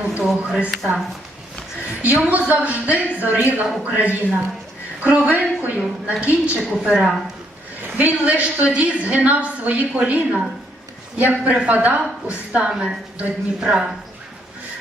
воскреснутого Христа. Йому завжди зоріла Україна, кровинкою на кінчику пера. Він лиш тоді згинав свої коліна, як припадав устами до Дніпра.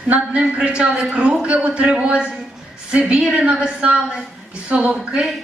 Над ним кричали круки у тривозі, Сибіри нависали і соловки,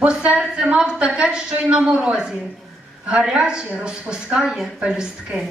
бо серце мав таке, що й на морозі, гаряче розпускає пелюстки,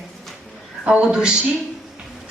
а у душі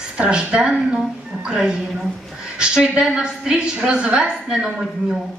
стражденну Україну, що йде навстріч розвесненому дню.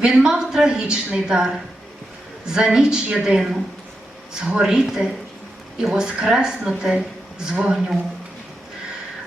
Він мав трагічний дар за ніч єдину згоріти і воскреснути з вогню.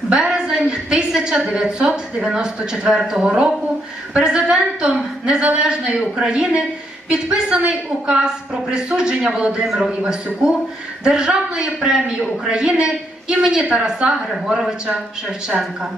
Березень 1994 року президентом Незалежної України підписаний указ про присудження Володимиру Івасюку Державної премії України імені Тараса Григоровича Шевченка.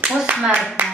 Посмертно.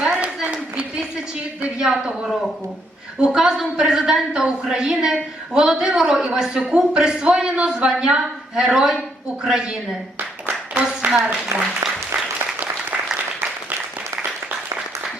Березень 2009 року указом президента України Володимиру Івасюку присвоєно звання Герой України. Посмертно.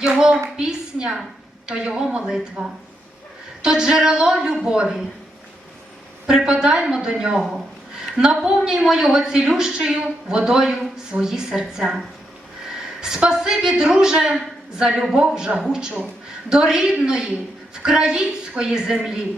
Його пісня то його молитва, то джерело любові. Припадаймо до нього, наповнюємо його цілющою водою свої серця. Спасибі, друже, за любов жагучу до рідної вкраїнської землі.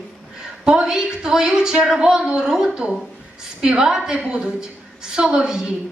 Повік твою червону руту співати будуть солов'ї.